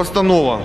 Постанова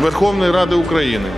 Верховної Ради України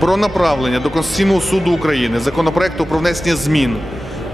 про направлення до Конституційного суду України законопроекту про внесення змін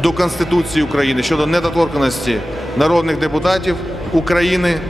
до Конституції України щодо недоторканості народних депутатів України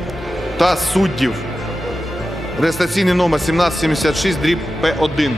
та суддів. Реєстраційний номер 1776 дріб П1.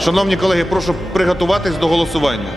Шановні колеги, прошу приготуватись до голосування.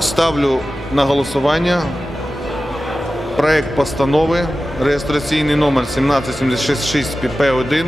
Ставлю на голосування проект постанови реєстраційний номер 1776 П1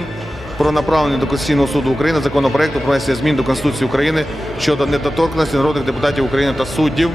про направлення до Конституційного суду України законопроекту про внесення змін до Конституції України щодо недоторканості народних депутатів України та суддів.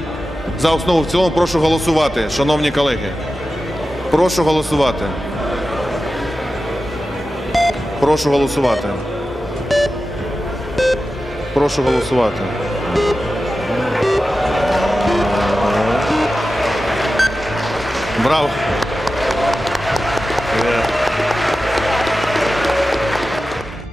За основу в цілому прошу голосувати, шановні колеги. Прошу голосувати. Прошу голосувати. Прошу голосувати. Браво.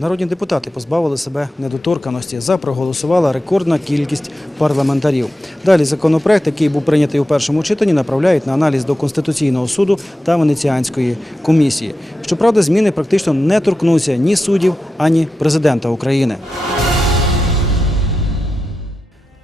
Народні депутати позбавили себе недоторканості. За проголосувала рекордна кількість парламентарів. Далі законопроект, який був прийнятий у першому читанні, направляють на аналіз до Конституційного суду та Венеціанської комісії. Щоправда, зміни практично не торкнуться ні суддів, ані президента України.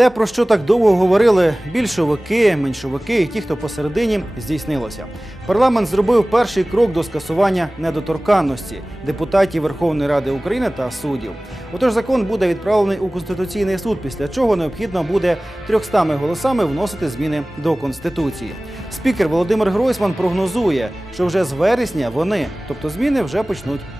Те, про що так довго говорили більшовики, меншовики і ті, хто посередині, здійснилося. Парламент зробив перший крок до скасування недоторканності депутатів Верховної Ради України та суддів. Отож, закон буде відправлений у Конституційний суд, після чого необхідно буде 300 голосами вносити зміни до Конституції. Спікер Володимир Гройсман прогнозує, що вже з вересня вони, тобто зміни, вже почнуть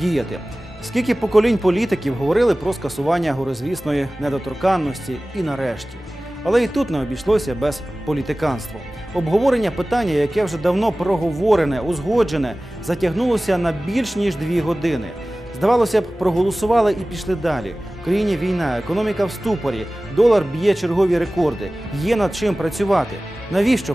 діяти. Скільки поколінь політиків говорили про скасування горизвісної недоторканності і нарешті. Але і тут не обійшлося без політиканства. Обговорення питання, яке вже давно проговорене, узгоджене, затягнулося на більш ніж дві години. Здавалося б, проголосували і пішли далі. В країні війна, економіка в ступорі, долар б'є чергові рекорди. Є над чим працювати. Навіщо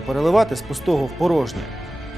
переливати з пустого в порожнє?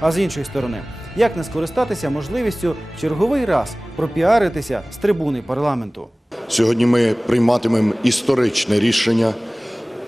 А з іншої сторони, як не скористатися можливістю черговий раз пропіаритися з трибуни парламенту? Сьогодні ми прийматимемо історичне рішення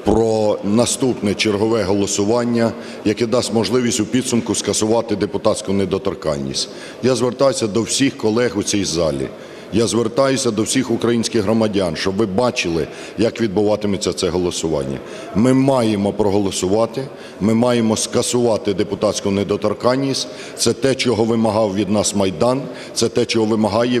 про наступне чергове голосування, яке дасть можливість у підсумку скасувати депутатську недоторканність. Я звертаюся до всіх колег у цій залі. Я звертаюся до всіх українських громадян, щоб ви бачили, як відбуватиметься це голосування. Ми маємо проголосувати, ми маємо скасувати депутатську недоторканність. Це те, чого вимагав від нас Майдан, це те, чого вимагає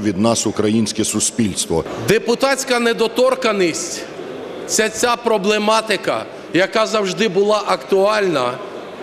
від нас українське суспільство. Депутатська недоторканість це ця проблематика, яка завжди була актуальна,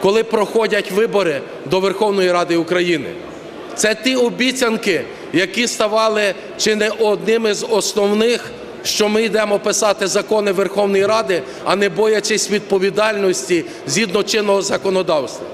коли проходять вибори до Верховної Ради України. Це ті обіцянки, які ставали чи не одними з основних, що ми йдемо писати закони Верховної Ради, а не боячись відповідальності згідно чинного законодавства.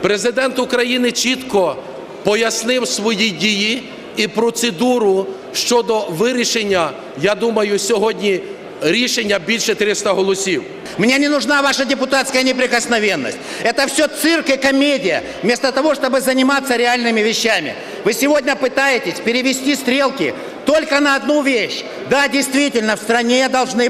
Президент України чітко пояснив свої дії і процедуру щодо вирішення, я думаю, сьогодні рішення більше 300 голосів. Мне не нужна ваша депутатская неприкосновенность. Это все цирк и комедия, вместо того, чтобы заниматься реальными вещами. Вы сегодня пытаетесь перевести стрелки только на одну вещь. Да, действительно, в стране должны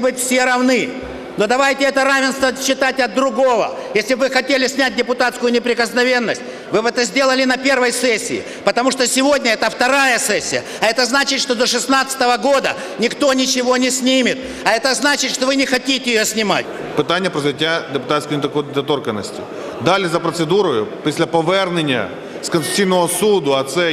быть все равны. Но давайте это равенство считать от другого. Если бы вы хотели снять депутатскую неприкосновенность, вы бы это сделали на первой сессии. Потому что сегодня это вторая сессия. А это значит, что до 2016 года никто ничего не снимет. А это значит, что вы не хотите ее снимать. питання про зняття депутатської недоторканості. Далі за процедурою, після повернення з Конституційного суду, а це,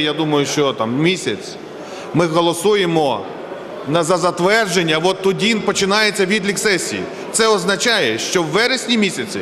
я думаю, що там місяць, ми голосуємо на за затвердження, от тоді починається відлік сесії. Це означає, що в вересні місяці,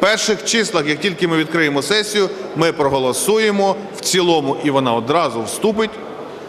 перших числах, як тільки ми відкриємо сесію, ми проголосуємо в цілому, і вона одразу вступить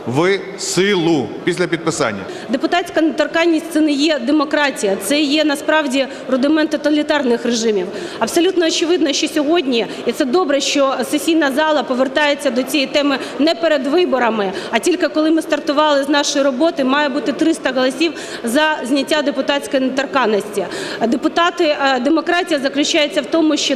в силу після підписання. Депутатська недоторканність це не є демократія, це є насправді рудимент тоталітарних режимів. Абсолютно очевидно, що сьогодні, і це добре, що сесійна зала повертається до цієї теми не перед виборами, а тільки коли ми стартували з нашої роботи, має бути 300 голосів за зняття депутатської недоторканності. Депутати, е, демократія заключається в тому, що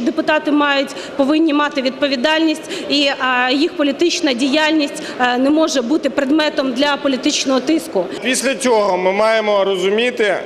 депутати мають повинні мати відповідальність, і е, їх політична діяльність е, не може бути предметом для політичного тиску. Після цього ми маємо розуміти,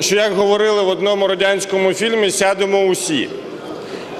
що як говорили в одному радянському фільмі, сядемо усі.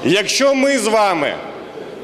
Якщо ми з вами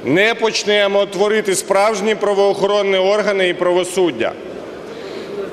не почнемо творити справжні правоохоронні органи і правосуддя,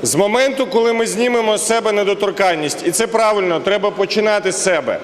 з моменту, коли ми знімемо з себе недоторканність, і це правильно, треба починати з себе.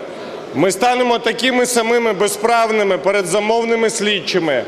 Ми станемо такими самими безправними перед замовними слідчими,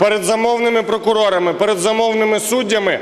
перед замовними прокурорами, перед замовними суддями,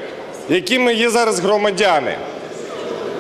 якими є зараз громадяни.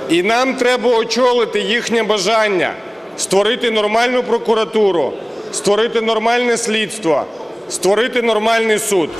І нам треба очолити їхнє бажання створити нормальну прокуратуру, створити нормальне слідство, створити нормальний суд.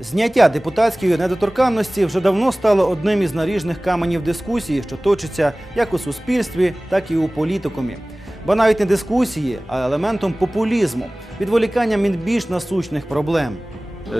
Зняття депутатської недоторканності вже давно стало одним із наріжних каменів дискусії, що точиться як у суспільстві, так і у політикумі. Бо навіть не дискусії, а елементом популізму, відволіканням від більш насущних проблем.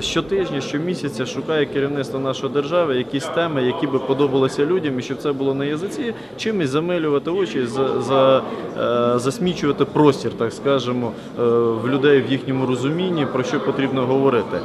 Щотижня, щомісяця шукає керівництво нашої держави якісь теми, які би подобалися людям, і щоб це було на язиці, чимось замилювати очі, за, за, е, засмічувати простір, так скажемо, е, в людей в їхньому розумінні, про що потрібно говорити.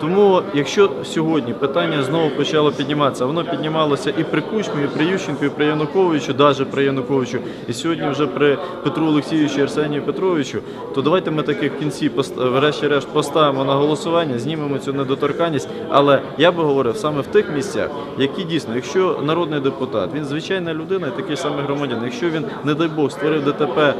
Тому, якщо сьогодні питання знову почало підніматися, воно піднімалося і при Кучмі, і при Ющенку, і при Януковичу, навіть при Януковичу, і сьогодні вже при Петру Олексійовичу і Арсенію Петровичу, то давайте ми таки в кінці, врешті-решт, поставимо на голосування, знімемо цю недоторканність. Але я би говорив саме в тих місцях, які дійсно, якщо народний депутат, він звичайна людина, і такий самий громадян. Якщо він, не дай Бог, створив ДТП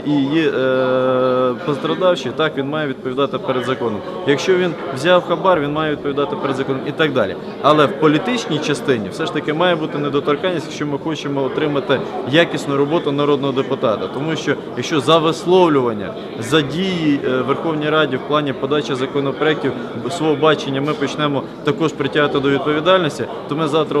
і є е, пострадавший, так він має відповідати перед законом. Якщо він взяв хабар, він має відповідати перед законом і так далі. Але в політичній частині все ж таки має бути недоторканність, якщо ми хочемо отримати якісну роботу народного депутата. Тому що якщо за висловлювання, за дії е, Верховній Раді в плані подачі законопроєктів свого бачення ми почнемо також притягати до відповідальності, то ми завтра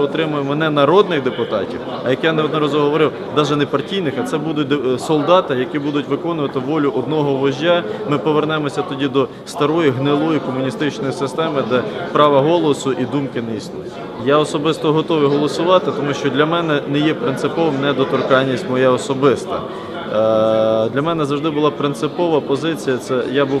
отримаємо не народних депутатів, а як я неодноразово говорив, навіть не партійних, а це будуть е, солдати, які будуть виконувати волю одного вождя. Ми повернемося тоді до старої гнилої комуністичної системи, де права голосу і думки не існують. Я особисто готовий голосувати, тому що для мене не є принциповим недоторканність моя особиста. Е, Для мене завжди була принципова позиція. Це я був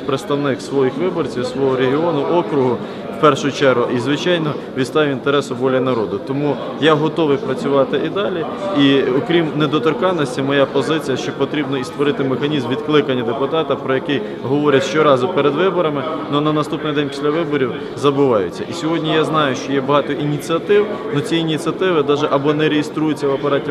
представник своїх виборців, свого регіону, округу першу чергу, і звичайно відстав інтересу волі народу. Тому я готовий працювати і далі. І окрім недоторканності, моя позиція, що потрібно і створити механізм відкликання депутата, про який говорять щоразу перед виборами, але на наступний день після виборів забуваються. І сьогодні я знаю, що є багато ініціатив, але ці ініціативи навіть або не реєструються в апараті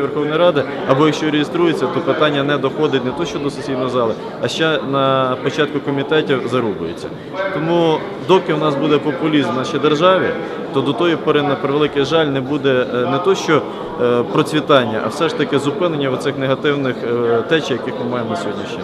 Верховної Ради, або якщо реєструються, то питання не доходить не то що до сесійної зали, а ще на початку комітетів зарубується. Тому доки в нас буде популізм в нашій державі, то до тої пори, на превеликий жаль, не буде е, не то, що е, процвітання, а все ж таки зупинення оцих негативних е, течій, яких ми маємо на сьогоднішній.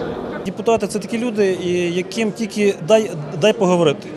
Депутати це такі люди, яким тільки дай, дай поговорити.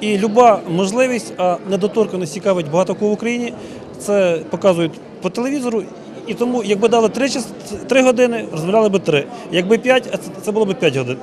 І люба можливість, а недоторканість цікавить багато кого в Україні. Це показують по телевізору. І тому, якби дали 3, 3 години, розмовляли би 3. Якби 5, а це, було б 5 годин.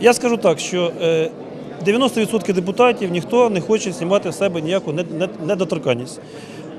Я скажу так, що 90% депутатів ніхто не хоче знімати в себе ніяку не- не- недоторканність.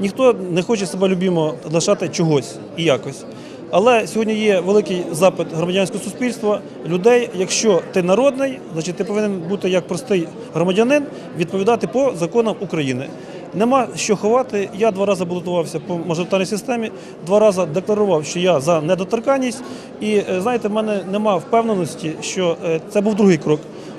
Ніхто не хоче себе любимо лишати чогось і якось. Але сьогодні є великий запит громадянського суспільства, людей. Якщо ти народний, значить ти повинен бути як простий громадянин, відповідати по законам України. Нема що ховати. Я два рази балотувався по мажоритарній системі, два рази декларував, що я за недоторканність. І е, знаєте, в мене нема впевненості, що е, це був другий крок,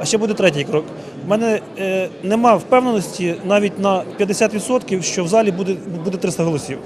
а ще буде третій крок. У мене е, нема впевненості навіть на 50%, що в залі буде, буде 300 голосів.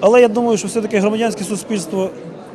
Але я думаю, що все-таки громадянське суспільство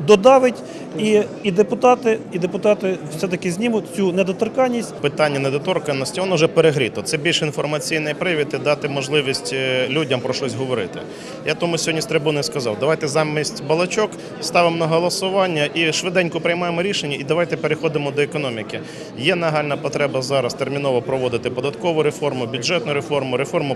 додавить, і, і депутати, і депутати все-таки знімуть цю недоторканність. питання недоторканності, воно вже перегріто. Це більш інформаційний привід і дати можливість е, людям про щось говорити. Я тому сьогодні з трибуни сказав, давайте замість балачок ставимо на голосування і швиденько приймаємо рішення, і давайте переходимо до економіки. Є нагальна потреба зараз терміново проводити податкову реформу, бюджетну реформу, реформу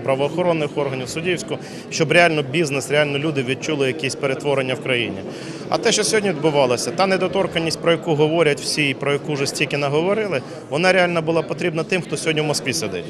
правоохоронних органів, суддівську, щоб реально бізнес, реально люди відчули якісь перетворення в країні. А те, що сьогодні відбувалося, та недоторканність, про яку говорять всі, про яку вже стільки наговорили, вона реально була потрібна тим, хто сьогодні в Москві сидить.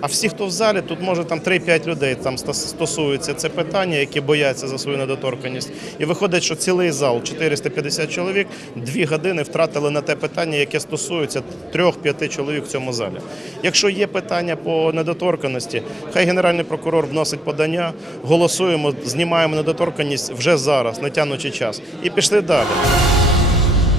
А всі, хто в залі, тут може там 3-5 людей там стос- стосуються це питання, які бояться за свою недоторканність. І виходить, що цілий зал, 450 чоловік, дві години втратили на те питання, яке стосується 3-5 чоловік в цьому залі. Якщо є питання по недоторканності, хай генеральний прокурор вносить подання, голосуємо, знімаємо недоторканність вже зараз, не тянучи час, і пішли далі.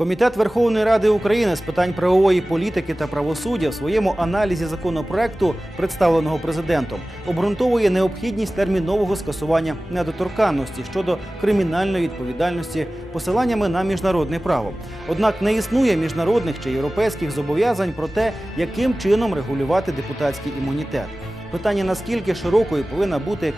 Комітет Верховної Ради України з питань правової політики та правосуддя в своєму аналізі законопроекту, представленого президентом, обґрунтовує необхідність термінового скасування недоторканності щодо кримінальної відповідальності посиланнями на міжнародне право. Однак не існує міжнародних чи європейських зобов'язань про те, яким чином регулювати депутатський імунітет. Питання наскільки широкою повинна бути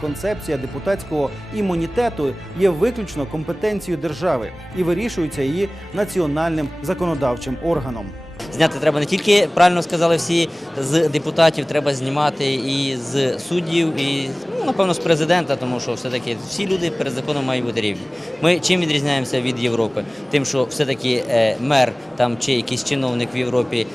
концепція депутатського імунітету є виключно компетенцією держави і вирішується її національним законодавчим органом. Зняти треба не тільки правильно сказали всі з депутатів, треба знімати і з суддів, і ну, напевно з президента, тому що все-таки всі люди перед законом мають бути рівні. Ми чим відрізняємося від Європи? Тим, що все-таки е, мер там чи якийсь чиновник в Європі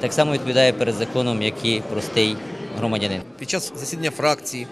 так само відповідає перед законом, як і простий громадянин. під час засідання фракції,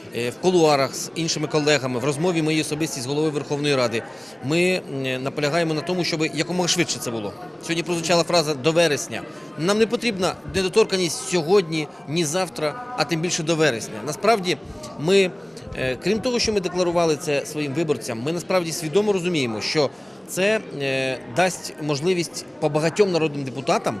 е, в кулуарах з іншими колегами, в розмові моїй особистій з головою Верховної Ради, ми наполягаємо на тому, щоб якомога швидше це було. Сьогодні прозвучала фраза до вересня. Нам не потрібна недоторканість сьогодні, ні завтра, а тим більше до вересня. Насправді, ми, е, крім того, що ми декларували це своїм виборцям, ми насправді свідомо розуміємо, що це е, дасть можливість по багатьом народним депутатам,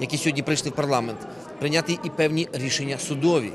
які сьогодні прийшли в парламент, прийняти і певні рішення судові.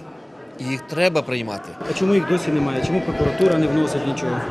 І їх треба приймати. А чому їх досі немає? Чому прокуратура не вносить нічого?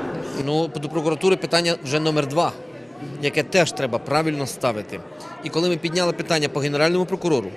Ну, до прокуратури питання вже номер два, яке теж треба правильно ставити. І коли ми підняли питання по генеральному прокурору,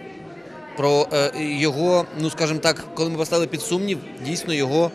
про е, його, ну скажімо так, коли ми поставили під сумнів, дійсно його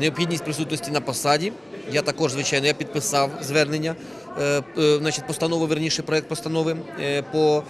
необхідність присутності на посаді. Я також, звичайно, я підписав звернення, е, е, значить, постанови, верніше, проект постанови е, по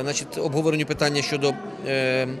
значить, обговоренню питання щодо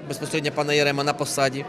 безпосередньо пана Ярема на посаді.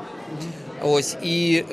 Ось і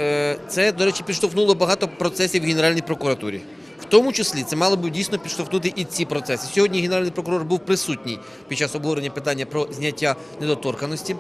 це, до речі, підштовхнуло багато процесів в Генеральній прокуратурі. В тому числі це мало б дійсно підштовхнути і ці процеси. Сьогодні генеральний прокурор був присутній під час обговорення питання про зняття недоторканості.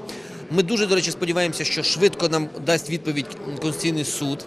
Ми дуже, до речі, сподіваємося, що швидко нам дасть відповідь Конституційний суд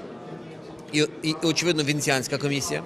і, і очевидно, Венеціанська комісія.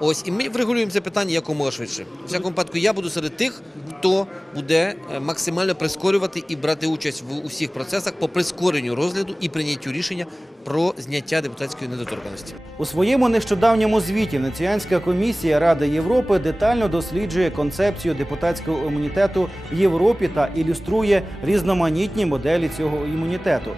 Ось і ми врегулюємо це питання якомога швидше. В всякому випадку, я буду серед тих, хто буде е, максимально прискорювати і брати участь в усіх процесах по прискоренню розгляду і прийняттю рішення про зняття депутатської недоторканості. У своєму нещодавньому звіті Венеціанська комісія Ради Європи детально досліджує концепцію депутатського імунітету в Європі та ілюструє різноманітні моделі цього імунітету,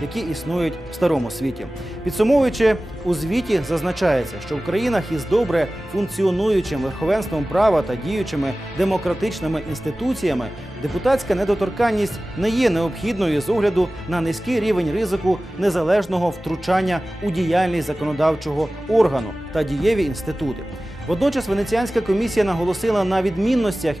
які існують в старому світі. Підсумовуючи, у звіті зазначається, що в країнах із добре функціонуючим верховенством права та діючими демократичними інституціями депутатська недоторканність не є необхідною з огляду на низький рівень ризику незалежного втручання у діяльність законодавчого органу та дієві інститути. Водночас Венеціанська комісія наголосила на відмінностях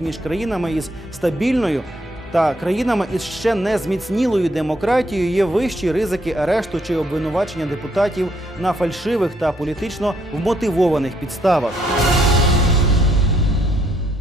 між країнами із стабільною та країнами із ще не зміцнілою демократією є вищі ризики арешту чи обвинувачення депутатів на фальшивих та політично вмотивованих підставах.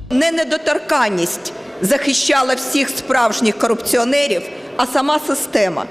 Не недоторканність захищала всіх справжніх корупціонерів, а сама система.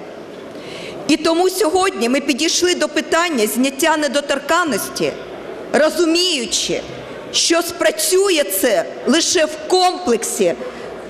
І тому сьогодні ми підійшли до питання зняття недоторканності, розуміючи, що спрацює це лише в комплексі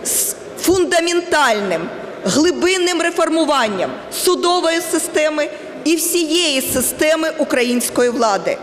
з фундаментальним глибинним реформуванням судової системи і всієї системи української влади.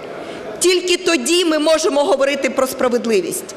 Тільки тоді ми можемо говорити про справедливість.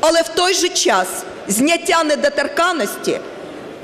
Але в той же час зняття недоторканності,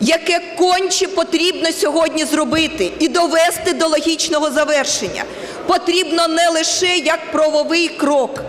яке конче потрібно сьогодні зробити і довести до логічного завершення, потрібно не лише як правовий крок.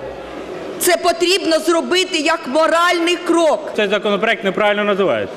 Це потрібно зробити як моральний крок. Цей законопроект неправильно називають.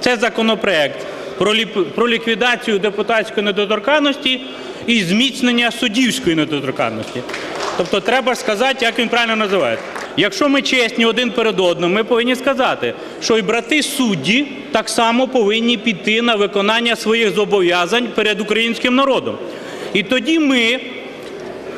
Це законопроект про, про ліквідацію депутатської недоторканності і зміцнення суддівської недоторканності. Тобто треба сказати, як він правильно називається. Якщо ми чесні один перед одним, ми повинні сказати, що і брати судді так само повинні піти на виконання своїх зобов'язань перед українським народом. І тоді ми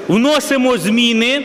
вносимо зміни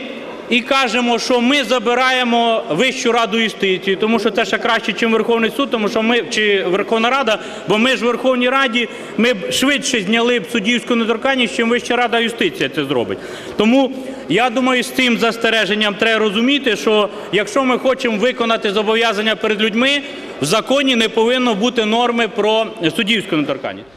і кажемо, що ми забираємо Вищу раду юстиції, тому що це ще краще, ніж Верховний суд, тому що ми чи Верховна Рада, бо ми ж в Верховній Раді ми б швидше зняли б суддівську недоторканність, чим Вища Рада юстиція це зробить. Тому я думаю, з цим застереженням треба розуміти, що якщо ми хочемо виконати зобов'язання перед людьми, в законі не повинно бути норми про суддівську недоторканність.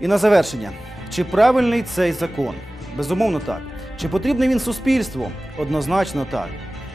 І на завершення, чи правильний цей закон? Безумовно, так. Чи потрібний він суспільству? Однозначно так.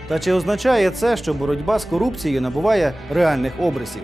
Та чи означає це, що боротьба з корупцією набуває реальних обрисів?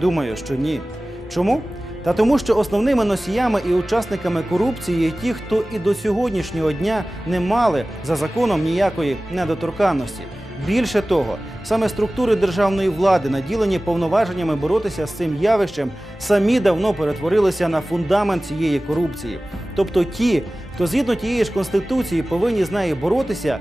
Думаю, що ні. Чому? Та тому, що основними носіями і учасниками корупції є ті, хто і до сьогоднішнього дня не мали за законом ніякої недоторканності. Більше того, саме структури державної влади, наділені повноваженнями боротися з цим явищем, самі давно перетворилися на фундамент цієї корупції. Тобто ті, хто згідно тієї ж конституції повинні з нею боротися,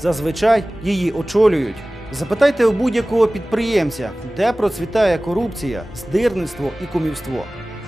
зазвичай її очолюють. Запитайте у будь-якого підприємця, де процвітає корупція, здирництво і кумівство.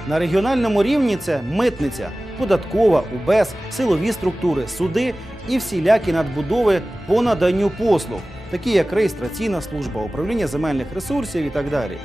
На регіональному рівні це митниця, податкова, УБЕС, силові структури, суди і всілякі надбудови по наданню послуг, такі як реєстраційна служба, управління земельних ресурсів і так далі.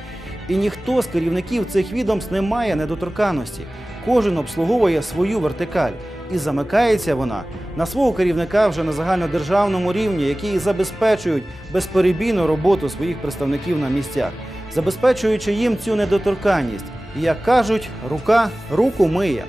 І ніхто з керівників цих відомств не має недоторканності. Кожен обслуговує свою вертикаль, і замикається вона на свого керівника вже на загальнодержавному рівні, які і забезпечують безперебійну роботу своїх представників на місцях, забезпечуючи їм цю недоторканність. І як кажуть, рука руку миє.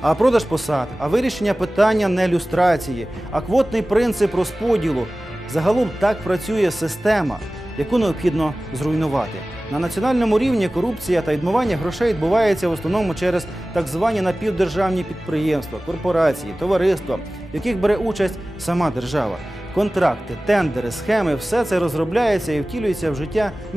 А продаж посад, а вирішення питання не люстрації, а квотний принцип розподілу. Загалом так працює система, яку необхідно зруйнувати. На національному рівні корупція та відмивання грошей відбувається в основному через так звані напівдержавні підприємства, корпорації, товариства, в яких бере участь сама держава. Контракти, тендери, схеми все це розробляється і втілюється в життя в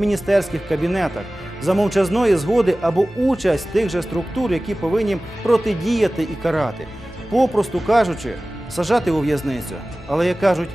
міністерських кабінетах за мовчазної згоди або участь тих же структур, які повинні протидіяти і карати. Попросту кажучи, сажати у в'язницю. Але як кажуть,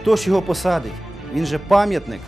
хто ж його посадить? Він же пам'ятник.